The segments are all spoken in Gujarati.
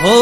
হো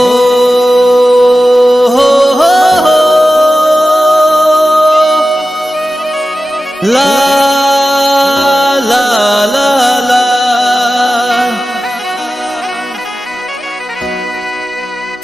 লা লা লা লা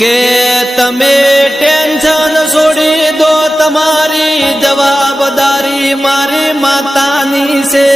કે તમે ટેન્શન છોડી દો તમારી જવાબદારી મારી માતાની છે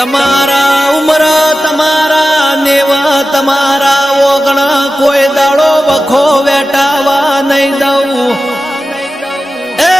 તમારા ઉમરા, તમારા નેવા, તમારા ઓગણા, કોઈ દાડો વખો વેટાવા નહીં દઉં. એ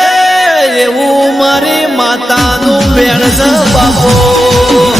એવું મારી માતાનું છે બાપો.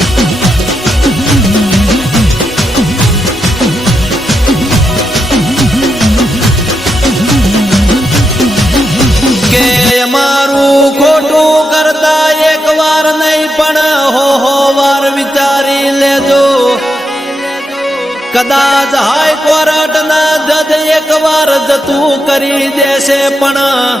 કદાચ હાઈકોર્ટ ના જજ એક વાર જતું કરી દેશે પણ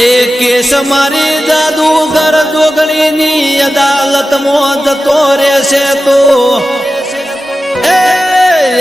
એ કેસ મારી જાદુગર જોગણીની અદાલતમાં જતો રહેશે તો.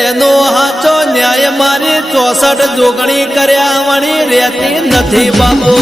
એનો હાચો ન્યાય મારી ચોસઠ જોગણી કર્યા વણી રહેતી નથી બાબુ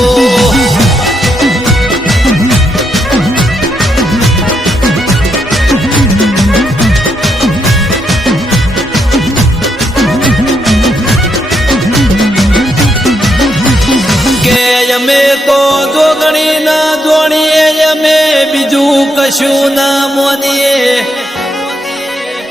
બીજું કશું ના મોનીએ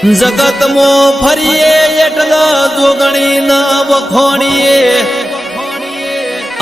જગતમાં ફરીએ, એટલો જોગણી ના વખોણીએ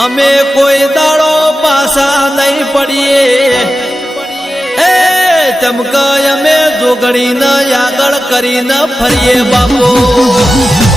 અમે કોઈ દાડો પાસા નહીં પડીએ. એ ચમકાય અમે જોગણી ન આગળ કરીને ફરીએ બાપો.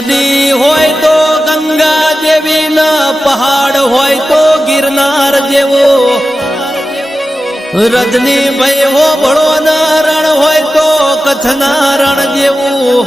નદી હોય તો ગંગા દેવી ના પહાડ હોય તો ગિરનાર જેવો. રજની ભાઈ હો ભળો ના હોય તો કચ્છના રણ જેવું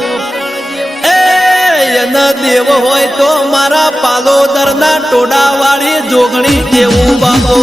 એના દેવ હોય તો મારા પાલોદરના ટોડા વાળી જોગણી જેવું બાબો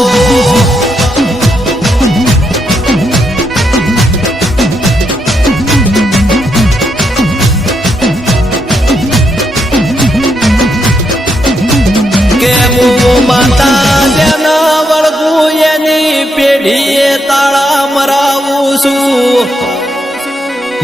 પેઢીએ તાળા મરાવું છું.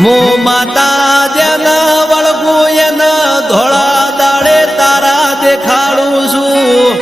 હું માતા જેના વળગું એના ધોળા દાડે તારા દેખાડું છું.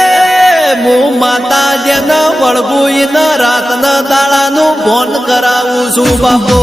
એ હું માતા જેના વળગું એના રાતના દાડાનું ફોન કરાવું છું બાપુ.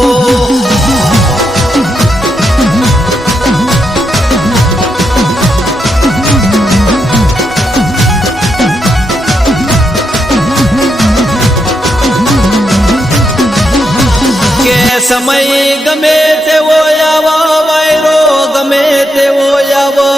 સમય ગમે તેવો આવો, વાયરો ગમે તેવો આવો.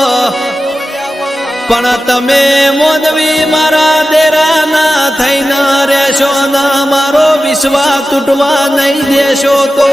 પણ તમે મોદવી મારા દેરાના થઈને રહેશો ના મારો વિશ્વાસ તૂટવા નહીં દેશો તો.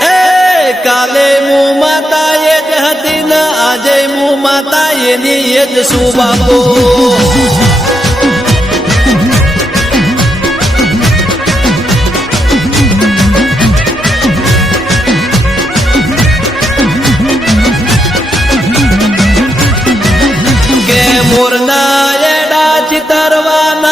એ કાલે હું માતા એ જ હતી ને આજે હું માતા એની એ જ શું બાપો.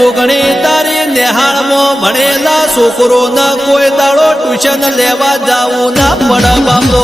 જોગણી તારી નિહાળમાં ભણેલા છોકરો ના કોઈ દાડો ટ્યુશન લેવા જવું ના પડે બાપો.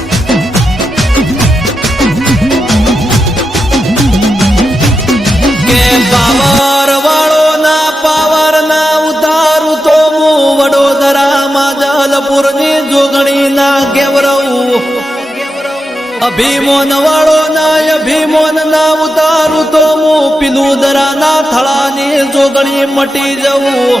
અભિમોન વાળો ના અભિમોન ના ઉતારું તો હું પિલુદરા ના થળાની જોગણી મટી જવું.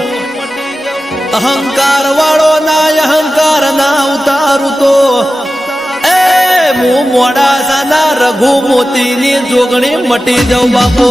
અહંકાર વાળો ના અહંકાર ના ઉતારું તો. મોડાસાના રઘુ મોતીની જોગણી મટી જાઉં બાપુ.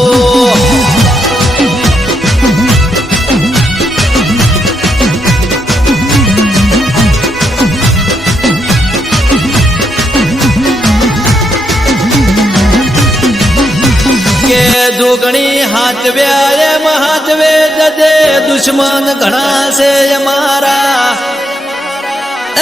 દુશ્મન ઘણા છે અમારા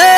એ,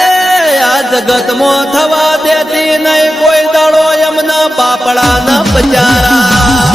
આ જગતમાં થવા દેતી નહીં કોઈ દાડો એમના બાપડા ના બચારા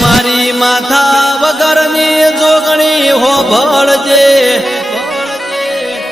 મારી માથા વગરની જોગણી હો ભળજે.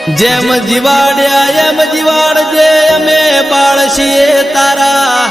જેમ જીવાડ્યા, એમ જીવાડજે, અમે બાળશીએ તારા.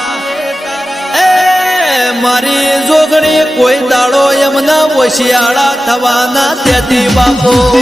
એ મારી જોગણી, કોઈ દાડો એમના ઓશિયાળા થવાના તેથી બાપો.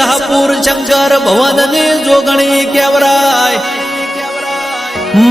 શાહપુર શંકર ભવનની જોગણી કેવરાય.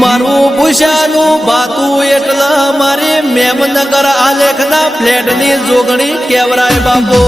મારું ભૂષાનું ભાતું એટલે મારી મેમનગર આલેખના ફ્લેટની જોગણી કેવરાય બાપુ.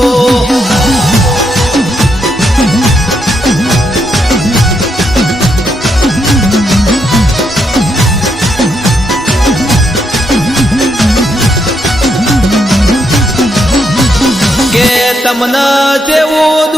તમને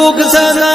દુઃખ છે ને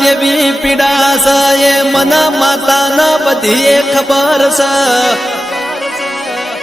જેવી પીડા એ મના માતાના બધી ખબર છે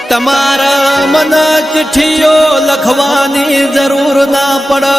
તમારા મના ચિઠ્ઠીઓ લખવાની જરૂર ના પડે.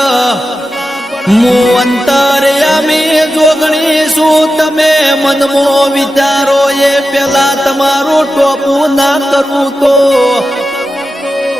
હું અંતરયામી જોગણી શું તમે મનમો વિચારો, એ પેલા તમારું ટોપું ના કરું તો.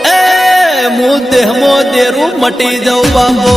એ, હું દેહમો દેરું મટી જાઉં બાબો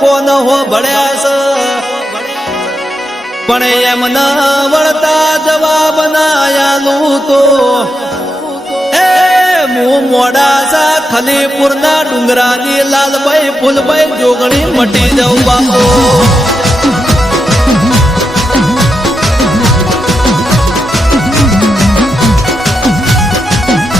કોનો હો ભળ્યા છે પણ ન વળતા જવાબ નાયાનું તો એ હું મોડાસા ખલીપુરના ડુંગરાની લાલભાઈ, ફૂલભાઈ, જોગણી મટી જવું બાપુ.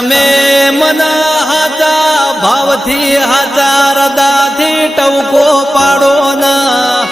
તમે મના હતા ભાવથી હજાર રદાથી ટવકો પાડો ના.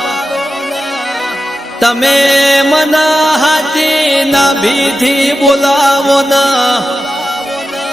તમે મના હાચી નાભીથી બોલાવો ના.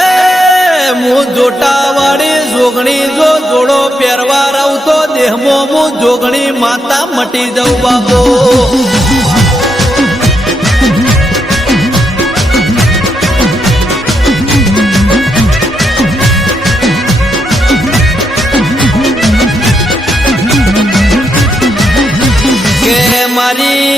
એ હું જોટા વાળી જોગણી જો જોડો પહેરવા રહું તો દેહમો હું જોગણી માતા મટી જવું બાબો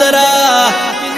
ભાઈ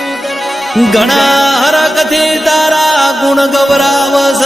ઘણા હરકથી તારા ગુણ ગવરાવસ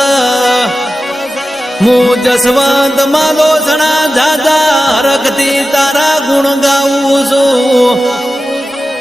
હું જસવંત માલો સણા દાદા હરકથી તારા ગુણ ગાઉં છું.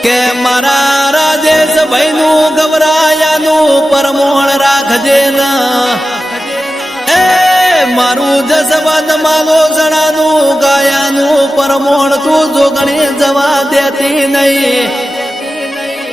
કે મારા રાજેશ ભાઈ નું ગવરાયાનું પરમોણ રાખજે ના. એ મારું જસવંત માલો જણાનું ગાયાનું પરમોણ તું જોગણી જવા દેતી નહીં.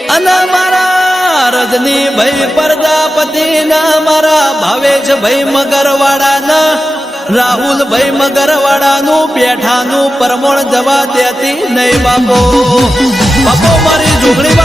અને મારા રજની ભાઈ પ્રજાપતિ ના મારા ભાવેશ ભાઈ મગરવાડા ના રાહુલ ભાઈ મગરવાડા નું બેઠાનું પરમોણ જવા દેતી નહીં બાપો. બાપો મારી જોગણી